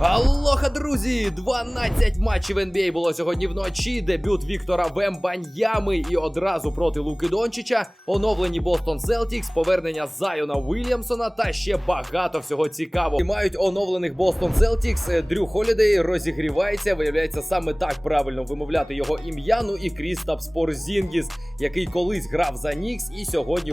Алоха, друзі! 12 матчів NBA було сьогодні вночі. Дебют Віктора Вембаньями і одразу проти Луки Дончича. Оновлені Бостон Селтікс, повернення Зайона Уільямсона та ще багато всього цікавого. І Мають оновлених Бостон Селтікс. Е, Дрю Холідей розігрівається. Виявляється, саме так правильно вимовляти його ім'я. Ну і Крістапс Порзінгіс, який колись грав за Нікс і сьогодні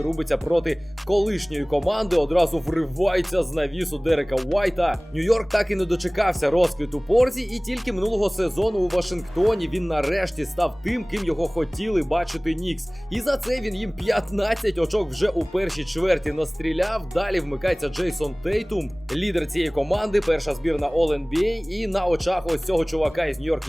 рубиться проти колишньої команди. Одразу вривається з навісу Дерека Уайта. Нью-Йорк так і не дочекався розквіту Порзі, і тільки минулого сезону у Вашингтоні він нарешті став тим, ким його хотіли бачити Нікс. І за це він їм 15 очок вже у першій чверті настріляв. Далі вмикається Джейсон Тейтум, лідер цієї команди, перша збірна All-NBA. І на очах ось цього чувака із Нью-Йорк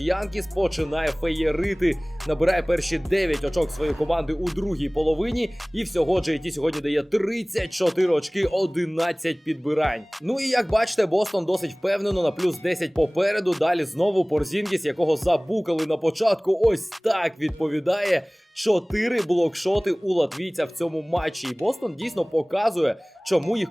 Янкіс починає феєрити. Набирає перші 9 очок своєї команди у другій половині. І всього JT сьогодні дає 34 очки, 11 підбирань. Ну і як бачите, Бостон досить впевнено на плюс 10 попереду. Далі знову Порзінгіс, якого забукали на початку. Ось так відповідає. Чотири блокшоти у латвійця в цьому матчі. І Бостон дійсно показує, чому їх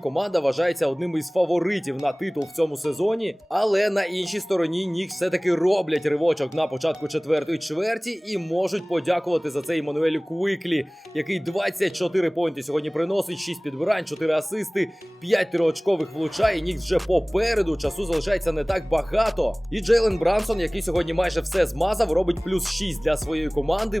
команда вважається одним із фаворитів на титул в цьому сезоні. Але на іншій стороні Нікс все-таки роблять ривочок на початку четвертої чверті і можуть подякувати за це Іммануелю Квиклі, який 24 поінти сьогодні приносить, 6 підбирань, 4 асисти, 5 триочкових влучає. Нікс вже попереду. Часу залишається не так багато. І Джейлен Брансон, який сьогодні майже все змазав, робить плюс 6 для своєї команди.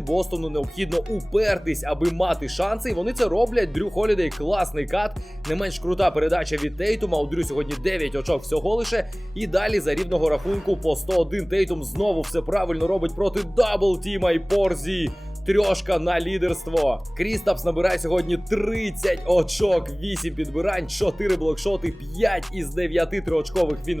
Бостону необхідно упертись, аби мати шанси. І вони це роблять. Дрю Холідей класний кат. Не менш крута передача від Тейтума. У Дрю сьогодні 9 очок всього лише. І далі за рівного рахунку по 101 Тейтум знову все правильно робить проти дабл Тіма і Порзі. Трьошка на лідерство. Крістапс набирає сьогодні 30 очок, 8 підбирань, 4 блокшоти, 5 із 9 триочкових він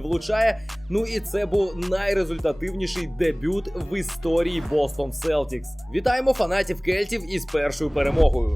влучає. Ну і це був найрезультативніший дебют в історії Бостон Селтікс. Вітаємо фанатів кельтів із першою перемогою.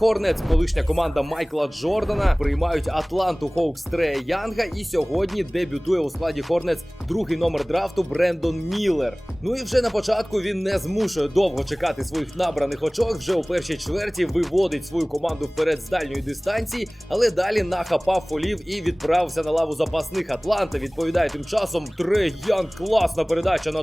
Хорнетс, колишня команда Майкла Джордана, приймають Атланту Хоукс Трея Янга. І сьогодні дебютує у складі Хорнетс другий номер драфту Брендон Міллер. Ну і вже на початку він не змушує довго чекати своїх набраних очок. Вже у першій чверті виводить свою команду вперед з дальньої дистанції, але далі нахапав фолів і відправився на лаву запасних. Атланта відповідає тим часом. Трей Янг, класна передача на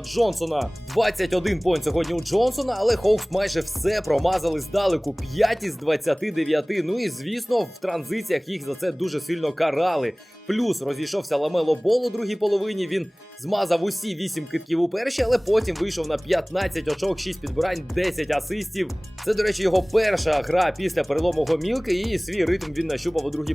Джонсона. 21 понт сьогодні у Джонсона, але Хоукс майже все промазали здалеку. 5 із 29. Ну і звісно, в транзиціях їх за це дуже сильно карали. Плюс розійшовся Ламело Бол у другій половині. Він змазав усі 8 китків у першій, але потім вийшов на 15 очок, 6 підбирань, 10 асистів. Це, до речі, його перша гра після перелому гомілки, і свій ритм він нащупав у другій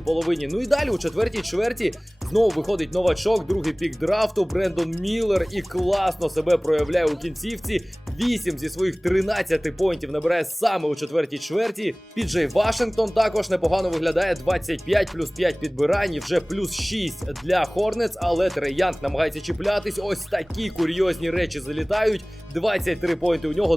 половині. Ну і далі у четвертій чверті знову виходить новачок, другий пік драфту. Брендон Міллер і класно себе проявляє у кінцівці. 8 зі своїх 13 поінтів набирає саме у четвертій чверті. Піджей Вашингтон також непогано виглядає 25 плюс 5 підбирань і вже плюс 6 для Хорнец, але Треянг намагається чіплятись. Ось такі курйозні речі залітають. 23 поінти у нього,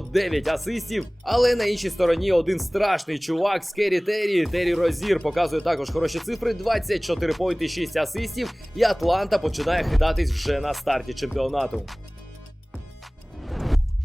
9 асистів. Але на іншій стороні один страшний чувак Скері Террі. Террі Розір показує також хороші цифри: 24 поінти, 6 асистів. І Атланта починає хитатись вже на старті чемпіонату.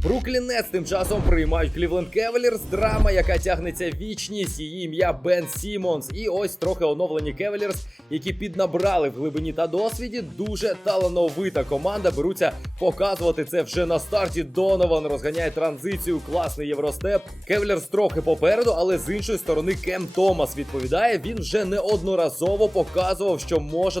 Бруклін Нетс тим часом приймають Клівленд Кевелірс. Драма, яка тягнеться вічність. Її ім'я Бен Сімонс. І ось трохи оновлені Кевелірс, які піднабрали в глибині та досвіді. Дуже талановита команда. Беруться показувати це вже на старті. Донован розганяє транзицію. Класний євростеп. Кевелірс трохи попереду, але з іншої сторони Кем Томас відповідає. Він вже неодноразово показував, що може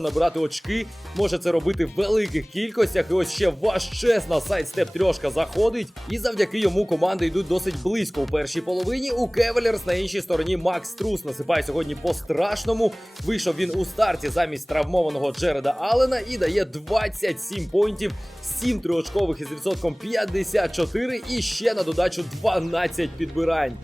набирати очки, може це робити в великих кількостях. І ось ще ваш чесна сайдстеп трьошка заходить. І завдяки йому команди йдуть досить близько у першій половині. У Кевелерс на іншій стороні Макс Трус насипає сьогодні по страшному. Вийшов він у старті замість травмованого Джереда Аллена і дає 27 поінтів, 7 триочкових із відсотком 54 і ще на додачу 12 підбирань.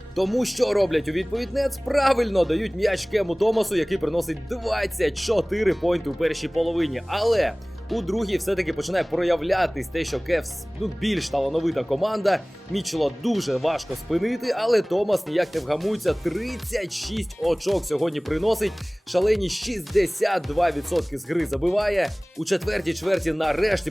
Тому що роблять у відповідь Нец? Правильно дають м'яч Кему Томасу, який приносить 24 поінти у першій половині. Але у другій все-таки починає проявлятись те, що Кевс ну більш талановита команда. Мічела дуже важко спинити, але Томас ніяк не вгамується. 36 очок сьогодні приносить. Шалені 62% з гри забиває. У четвертій чверті нарешті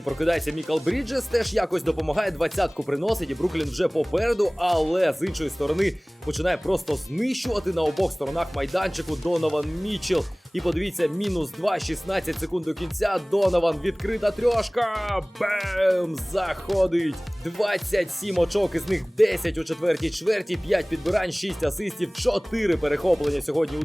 прокидається Мікал Бріджес. Теж якось допомагає. Двадцятку приносить, і Бруклін вже попереду. Але з іншої сторони починає просто знищувати на обох сторонах майданчику Донован Мічел. І подивіться, мінус 2, 16 секунд до кінця. Донован відкрита трьошка. Бем! Заходить. 27 очок, із них 10 у четвертій чверті, 5 підбирань, 6 асистів, 4 перехоплення сьогодні у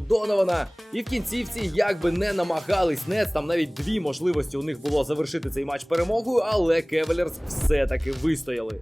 Донована. І в кінцівці, як би не намагались Нец, там навіть дві можливості у них було завершити цей матч перемогою, але Кевелерс все-таки вистояли.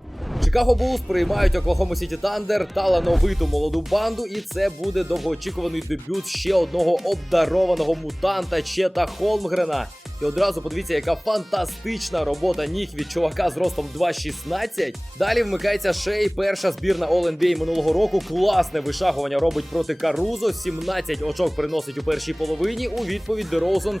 Чикаго Булс приймають Оклахому Сіті Тандер талановиту молоду банду, і це буде довгоочікуваний дебют ще одного обдарованого мутанта Чета Холмгрена. І одразу подивіться, яка фантастична робота ніг від чувака з ростом 2.16. Далі вмикається Шей, перша збірна All-NBA минулого року. Класне вишагування робить проти Карузо. 17 очок приносить у першій половині. У відповідь Дерозон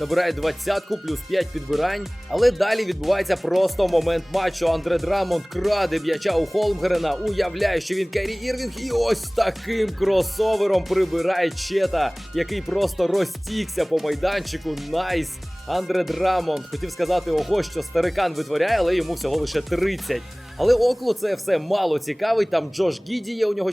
набирає 20-ку плюс 5 підбирань. Але далі відбувається просто момент матчу. Андре Драмонд краде м'яча у Холмгрена. Уявляє, що він Керрі Ірвінг, і ось таким кросовером прибирає Чета, який просто розтікся по майданчику. Найс! Андре Драмонт хотів сказати ого, що старикан витворяє, але йому всього лише 30. Але Оклу це все мало цікавить. Там Джош Гіді є у нього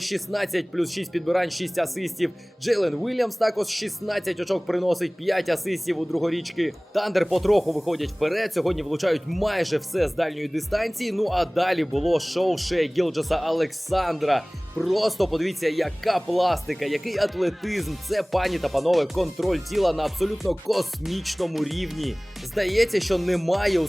16 плюс 6 підбирань, 6 асистів. Джейлен Вільямс також 16 очок приносить 5 асистів у другорічки. Тандер потроху виходять вперед. Сьогодні влучають майже все з дальньої дистанції. Ну а далі було шоу Шея Гілджаса Олександра. Просто подивіться, яка пластика, який атлетизм. Це пані та панове контроль тіла на абсолютно космічному рівні. Здається, що немає у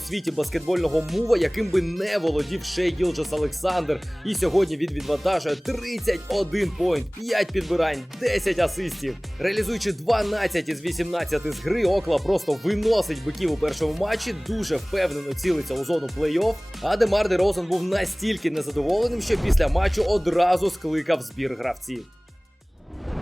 світі баскетбольного мува, яким би не володів Шей Гілджас Олександр. І сьогодні він відвантажує 31 поінт, 5 підбирань, 10 асистів. Реалізуючи 12 із 18 з гри, Окла просто виносить биків у першому матчі, дуже впевнено цілиться у зону плей-офф. А Демар Де Розен був настільки незадоволеним, що після матчу одразу скликав збір гравців.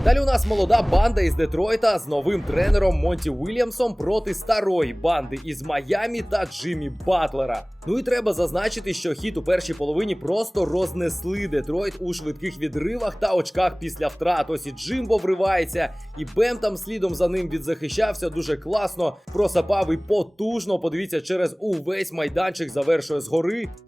Далі у нас молода банда із Детройта з новим тренером Монті Уільямсом проти старої банди із Майамі та Джиммі Батлера. Ну і треба зазначити, що хід у першій половині просто рознесли Детройт у швидких відривах та очках після втрат. Ось і Джимбо вривається, і Бем там слідом за ним відзахищався дуже класно. Просапав і потужно. Подивіться, через увесь майданчик завершує згори.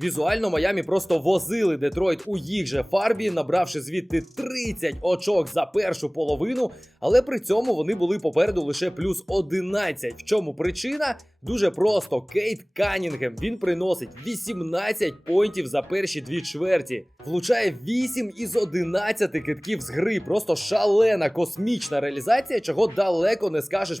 Візуально Майамі просто возили Детройт у їх же фарбі, набравши звідти 30 очок за першу половину. Але при цьому вони були попереду лише плюс 11. В чому причина? Дуже просто. Кейт Канінгем він приносить 18 поінтів за перші дві чверті. Влучає 8 із 11 китків з гри. Просто шалена космічна реалізація, чого далеко не скажеш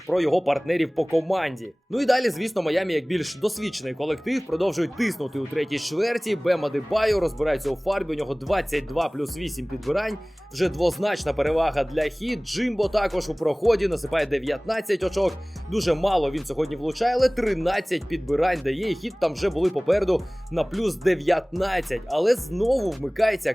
про його партнерів по команді. Ну і далі, звісно, Майамі, як більш досвідчений колектив, продовжують тиснути у третій чверті. Бема Дебайо розбирається у фарбі. У нього 22 плюс 8 підбирань. Вже двозначна перевага для хід. Джимбо також у проході насипає 19 очок. Дуже мало він сьогодні влучає, але 13 підбирань дає. І хід там вже були попереду на плюс 19. Але знову вмикається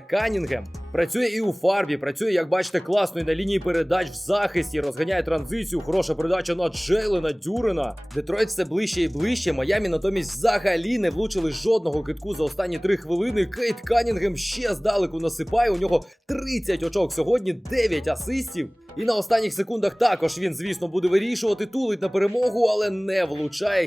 Канінгем. Працює і у фарбі, працює, як бачите, класно і на лінії передач в захисті, розганяє транзицію, хороша передача на Джейлена Дюрена. Детройт все ближче і ближче. Майамі натомість взагалі не влучили жодного китку за останні 3 хвилини. Кейт Канінгем ще здалеку насипає. У нього 30 очок сьогодні, 9 асистів. І на останніх секундах також він, звісно, буде вирішувати, тулить на перемогу, але не влучає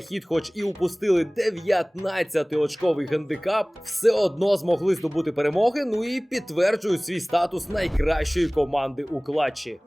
хід, хоч і упустили 19-очковий гандикап. Все одно змогли здобути перемоги. Ну і підтверджують свій статус найкращої команди у клатчі.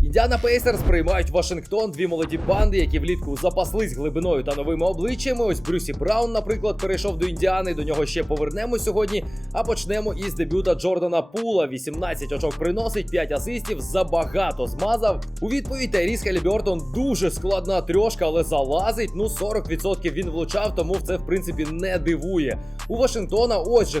Індіана Пейсерс приймають Вашингтон, дві молоді банди, які влітку запаслись глибиною та новими обличчями. Ось Брюсі Браун, наприклад, перейшов до Індіани. До нього ще повернемо сьогодні. А почнемо із дебюта Джордана Пула. 18 очок приносить, 5 асистів, забагато змазав. У відповідь Тайріс Хелібертон дуже складна трьошка, але залазить. Ну 40% він влучав, тому це в принципі не дивує. У Вашингтона, ось же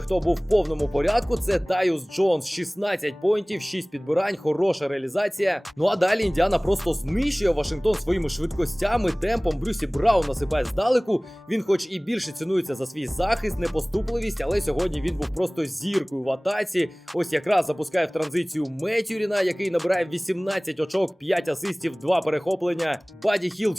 хто був в повному порядку. Це Тайус Джонс, 16 поінтів, 6 підбирань, хороша реалізація. Ну а далі Індіана просто знищує Вашингтон своїми швидкостями, темпом. Брюсі Браун насипає здалеку. Він, хоч і більше цінується за свій захист, непоступливість, але сьогодні він був просто зіркою в атаці. Ось якраз запускає в транзицію Метюріна, який набирає 18 очок, 5 асистів, 2 перехоплення. Баді Хілд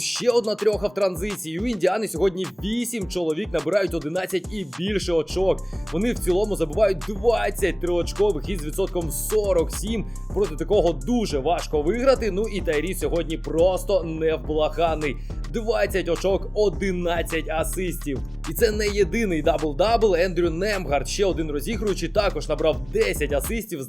ще одна трьоха в транзиції. У Індіани сьогодні 8 чоловік набирають 11 і більше очок. Вони в цілому забувають 23 очкових із відсотком 47. Проти такого дуже важко виграти. Виграти. Ну і Тайрі сьогодні просто невблаганий. 20 очок, 11 асистів. І це не єдиний дабл-дабл. Ендрю Немгард, ще один розігруючий, також набрав 10 асистів з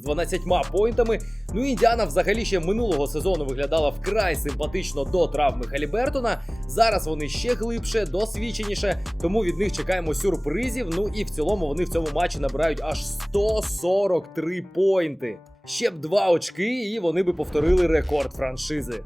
12 поінтами. Ну і Індіана взагалі ще минулого сезону виглядала вкрай симпатично до травми Халібертона. Зараз вони ще глибше, досвідченіше, тому від них чекаємо сюрпризів. Ну і в цілому вони в цьому матчі набирають аж 143 поінти. Ще б два очки, і вони би повторили рекорд франшизи.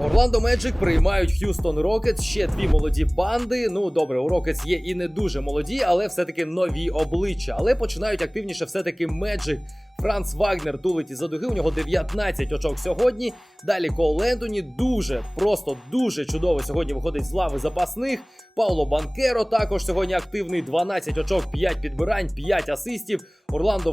Орландо Меджик приймають Х'юстон Рокетс, ще дві молоді банди. Ну добре, у Рокетс є і не дуже молоді, але все-таки нові обличчя. Але починають активніше все-таки Меджик. Франц Вагнер тулить із-за дуги. У нього 19 очок сьогодні. Далі Кол Ентоні дуже, просто дуже чудово сьогодні виходить з лави запасних. Пауло Банкеро також сьогодні активний. 12 очок, 5 підбирань, 5 асистів. Орландо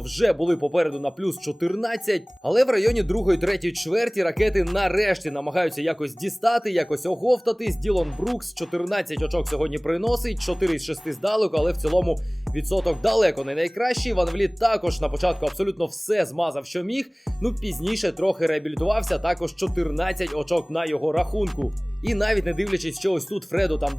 вже були попереду на плюс 14. Але в районі другої, третьої чверті ракети нарешті намагаються якось дістати, якось оговтатись. Ділон Брукс 14 очок сьогодні приносить, 4 з 6 здалеку, але в цілому відсоток далеко не найкращий. Ван Вліт також на початку абсолютно все змазав, що міг. Ну пізніше трохи реабілітувався. Також 14 очок на його рахунку. І навіть не дивлячись, що ось тут Фредо там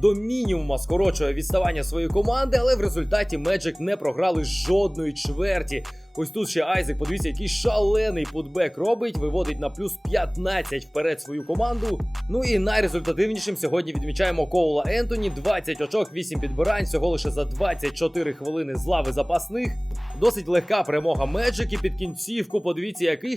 до мінімума скорочує відставання своєї команди, але в результаті Меджик не програли жодної чверті. Ось тут ще Айзек, подивіться, який шалений путбек робить, виводить на плюс 15 вперед свою команду. Ну і найрезультативнішим сьогодні відмічаємо Коула Ентоні. 20 очок, 8 підбирань, всього лише за 24 хвилини з лави запасних. Досить легка перемога Меджик і під кінцівку. Подивіться, який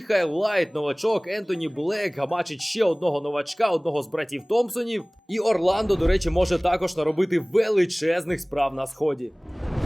хайлайт новачок Ентоні Блек гамачить ще одного новачка, одного з братів Томпсонів. І Орландо, до речі, може також наробити величезних справ на сході.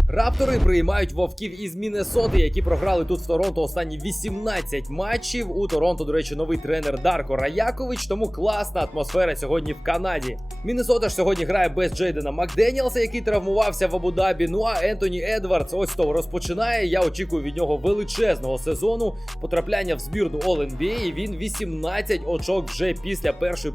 Раптори приймають вовків із Міннесоти, які програли тут в Торонто останні 18 матчів. У Торонто, до речі, новий тренер Дарко Раякович, тому класна атмосфера сьогодні в Канаді. Міннесота ж сьогодні грає без Джейдена Макденіелса, який травмувався в Абу-Дабі. Ну а Ентоні Едвардс ось то розпочинає. Я очікую від нього величезного сезону. Потрапляння в збірну All-NBA, і Він 18 очок вже після першої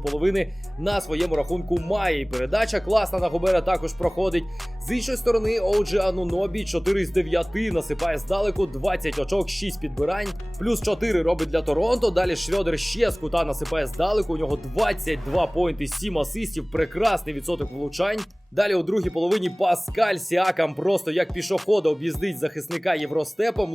половини на своєму рахунку має. І передача класна на Губера також проходить. З іншої сторони, Оуджі Анунобі 4 з 9 насипає здалеку, 20 очок, 6 підбирань, плюс 4 робить для Торонто. Далі Шрёдер ще з кута насипає здалеку. У нього 22 поінти, 7 асистів, прекрасний відсоток влучань. Далі у другій половині Паскаль Сіакам просто як пішохода об'їздить захисника Євростепом.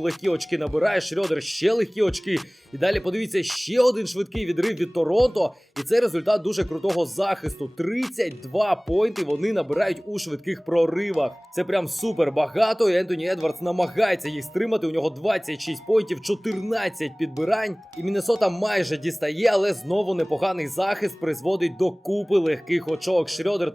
Легкі очки набирає. Шрёдер ще легкі очки. І далі подивіться ще один швидкий відрив від Торонто. І це результат дуже крутого захисту. 32 поінти вони набирають у швидких проривах. Це прям супер багато. І Ентоні Едвардс намагається їх стримати. У нього 26 поінтів, 14 підбирань. І Міннесота майже дістає, але знову непоганий захист призводить до купи легких очок. Шрёдер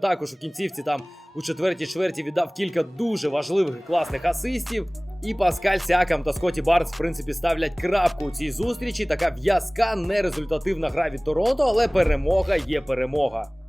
також у кінцівці там у четвертій чверті віддав кілька дуже важливих і класних асистів. І Паскаль Сякам та Скотті Барнс, в принципі, ставлять крапку у цій зустрічі. Така в'язка, нерезультативна гра від Торонто, але перемога є перемога.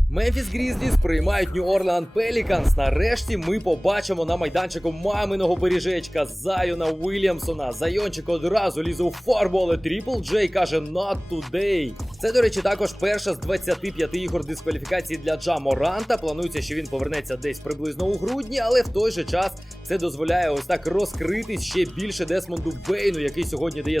Мемфіс Грізліс приймають Нью Орлеан Пеліканс. Нарешті ми побачимо на майданчику маминого пиріжечка Зайона Уільямсона. Зайончик одразу лізе у фарбу, але Тріпл Джей каже not today. Це, до речі, також перша з 25 ігор дискваліфікації для Джа Моранта. Планується, що він повернеться десь приблизно у грудні, але в той же час це дозволяє ось так розкритись ще більше Десмонду Бейну, який сьогодні дає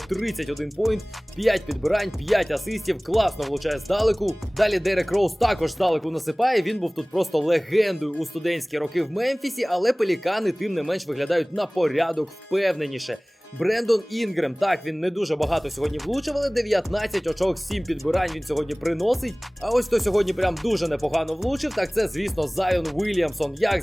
31 поінт, 5 підбирань, 5 асистів, класно влучає здалеку. Далі Дерек Роуз також здалеку насипає. Він був тут просто легендою у студентські роки в Мемфісі, але пелікани тим не менш виглядають на порядок впевненіше. Брендон Інгрем, так він не дуже багато сьогодні влучив, але 19 очок, 7 підбирань він сьогодні приносить. А ось хто сьогодні прям дуже непогано влучив, так це, звісно, Зайон Уільямсон. Як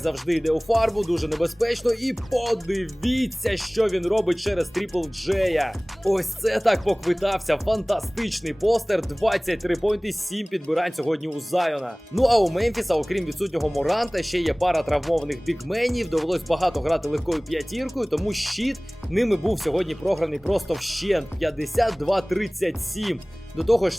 завжди йде у фарбу, дуже небезпечно. І подивіться, що він робить через Тріпл Джея. Ось це так поквитався. Фантастичний постер. 23 поінти, 7 підбирань сьогодні у Зайона. Ну а у Мемфіса, окрім відсутнього Моранта, ще є пара травмованих бігменів. Довелось багато грати легкою п'ятіркою, тому щит ними був сьогодні програний просто вщент 52-37. До того ж,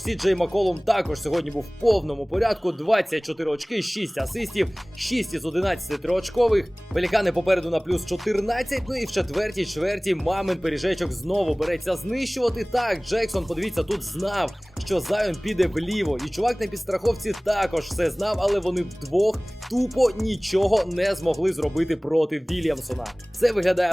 Сі Джей Маколум також сьогодні був в повному порядку. 24 очки, 6 асистів, 6 із 11 триочкових. Пелікани попереду на плюс 14. Ну і в четвертій чверті мамин пиріжечок знову береться знищувати. Так, Джексон, подивіться, тут знав, що Зайон піде вліво. І чувак на підстраховці також все знав, але вони вдвох тупо нічого не змогли зробити проти Вільямсона. Це виглядає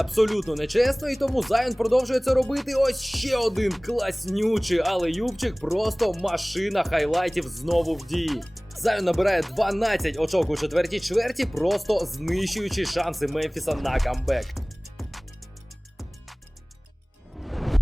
абсолютно нечесно, і тому Зайон продовжує це робити. Ось ще один класнючий, але Юбчик просто машина хайлайтів знову в дії. Зайон набирає 12 очок у четвертій чверті, просто знищуючи шанси Мемфіса на камбек.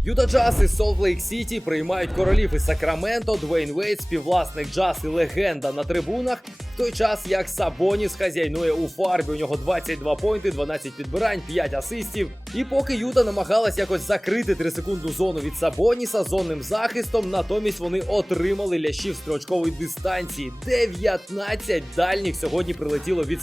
Юта Джаз із Солт Лейк Сіті приймають королів із Сакраменто, Двейн Вейт, співвласник Джаз і легенда на трибунах. Той час як Сабоніс хазяйнує у фарбі. У нього 22 пойнти, 12 підбирань, 5 асистів. І поки Юта намагалась якось закрити 3-секундну зону від Сабоніса зонним захистом, натомість вони отримали лящів строчкової дистанції. 19 дальніх сьогодні прилетіло від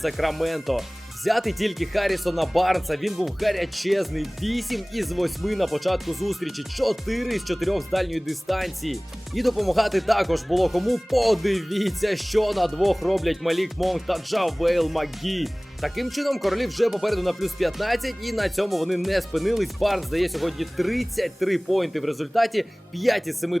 Сакраменто. Взяти тільки Харрісона Барнса, він був гарячезний, 8 із 8 на початку зустрічі, 4 із 4 з дальньої дистанції. І допомагати також було кому. Подивіться, що на двох роблять Малік Монг та Джавейл Магі. Таким чином, королі вже попереду на плюс 15, і на цьому вони не спинились. Барнс дає сьогодні 33 поінти в результаті, 5 із 7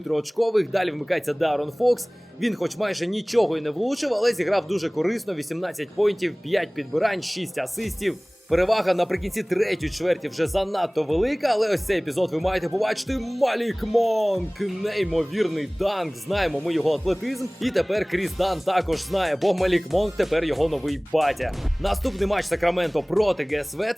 триочкових. Далі вмикається Дарон Фокс. Він, хоч майже нічого і не влучив, але зіграв дуже корисно: 18 поінтів, 5 підбирань, 6 асистів. Перевага наприкінці третьої чверті вже занадто велика, але ось цей епізод ви маєте побачити. Малік Монк, неймовірний данк. Знаємо ми його атлетизм. І тепер Кріс Дан також знає, бо Малік Монк тепер його новий батя. Наступний матч Сакраменто проти ГСВ.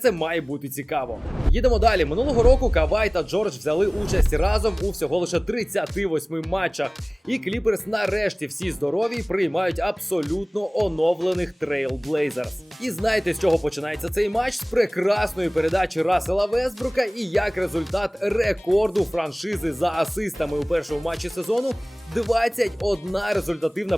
Це має бути цікаво. Їдемо далі. Минулого року Кавай та Джордж взяли участь разом у всього лише 38 матчах. І Кліперс нарешті всі здорові приймають абсолютно оновлених Trail Blazers. І знаєте, з чого починається цей матч? З прекрасної передачі Рассела Весбрука і як результат рекорду франшизи за асистами у першому матчі сезону. 21 результативна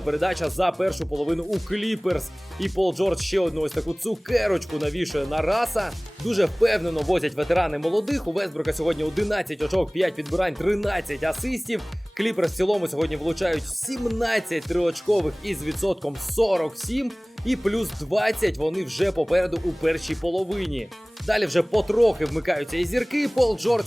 передача за першу половину у Кліперс. І Пол Джордж ще одну ось таку цукерочку навішує на раса. Дуже впевнено возять ветерани молодих. У Весбрука сьогодні 11 очок, 5 підбирань, 13 асистів. Кліперс в цілому сьогодні влучають 17 триочкових із відсотком 47. І плюс 20 вони вже попереду у першій половині. Далі вже потрохи вмикаються і зірки. Пол Джордж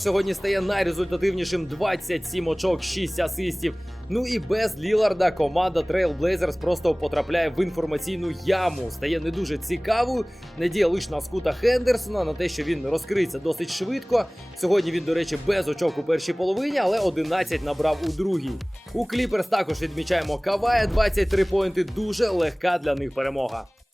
сьогодні стає найрезультативнішим 27 очок, 6 асистів. Ну і без Ліларда команда Trail Blazers просто потрапляє в інформаційну яму. Стає не дуже цікавою. Надія лише на скута Хендерсона на те, що він розкриється досить швидко. Сьогодні він, до речі, без очок у першій половині, але 11 набрав у другій. У Кліперс також відмічаємо Кавая 23 поінти. Дуже легка для них перемога.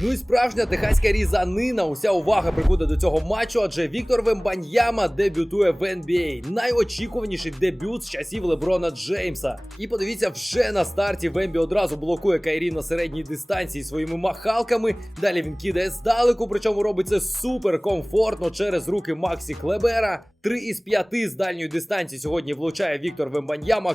Ну і справжня техаська різанина. Уся увага прикуде до цього матчу, адже Віктор Вембаньяма дебютує в NBA. Найочікуваніший дебют з часів Леброна Джеймса. І подивіться, вже на старті Вембі одразу блокує Кайрі на середній дистанції своїми махалками. Далі він кидає здалеку, причому робить це супер комфортно через руки Максі Клебера. Три із п'яти з дальньої дистанції сьогодні влучає Віктор Вембаньяма.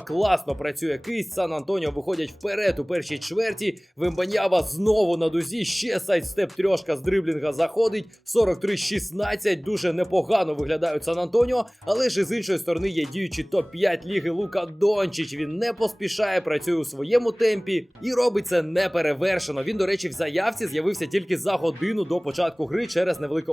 Класно працює кисть. Сан Антоніо виходять вперед у першій чверті. Вембаньяма знову на дузі. Ще сайдстеп трьошка з дриблінга заходить. 43-16. Дуже непогано виглядають Сан Антоніо. Але ж з іншої сторони є діючий топ-5 ліги Лука Дончич. Він не поспішає, працює у своєму темпі і робить це неперевершено. Він, до речі, в заявці з'явився тільки за годину до початку гри через невелике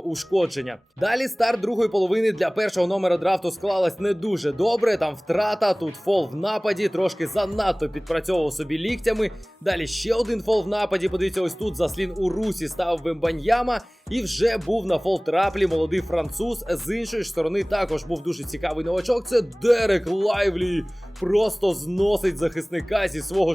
ушкодження. Далі старт другої половини для першого номера драфту склалась не дуже добре. Там втрата, тут фол в нападі, трошки занадто підпрацьовував собі ліктями. Далі ще один фол в нападі. Подивіться, ось тут заслін у русі став Вембаньяма. І вже був на фолтраплі молодий француз. З іншої сторони також був дуже цікавий новачок. Це Дерек Лайвлі. Просто зносить захисника зі свого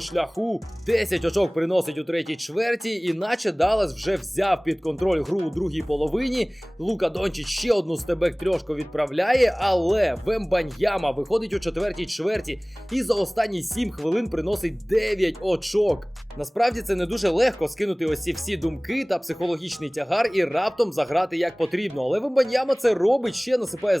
шляху. 10 очок приносить у третій чверті, іначе Даллас вже взяв під контроль гру у другій половині. Лука Дончич ще одну стебек трьошку відправляє, але Вембаньяма виходить у четвертій чверті і за останні 7 хвилин приносить 9 очок. Насправді це не дуже легко скинути ось ці всі думки та психологічний тягар і раптом заграти як потрібно. Але Вембаньяма це робить, ще насипає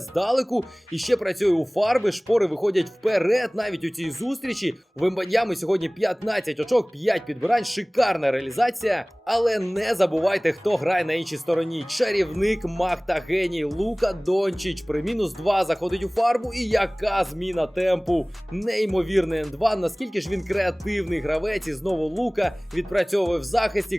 здалеку і ще працює у фарби. Шпори виходять вперед навіть у цій зустрічі. У Вембаньями сьогодні 15 очок, 5 підбирань, шикарна реалізація. Але не забувайте, хто грає на іншій стороні. Чарівник, маг та геній Лука Дончич при мінус 2 заходить у фарбу. І яка зміна темпу? Неймовірний N2. Наскільки ж він креативний гравець і знову Лука відпрацьовує в захисті.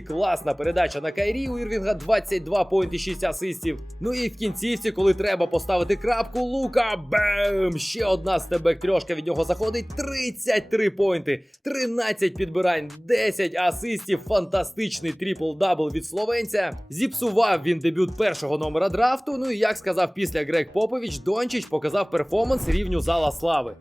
Класна передача на Кайрі у Ірвінга 20 22 поінти, 6 асистів. Ну і в кінцівці, коли треба поставити крапку, Лука бем! Ще одна стебек трьошка від нього заходить. 33 поінти, 13 підбирань, 10 асистів. Фантастичний трипл-дабл від словенця. Зіпсував він дебют першого номера драфту. Ну і як сказав після Грег Попович, Дончич показав перформанс рівню зала слави.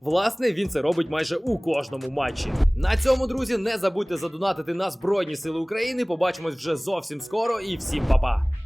Власне, він це робить майже у кожному матчі. На цьому, друзі, не забудьте задонатити на Збройні Сили України. Побачимось вже зовсім скоро і всім па-па! Cuiabá.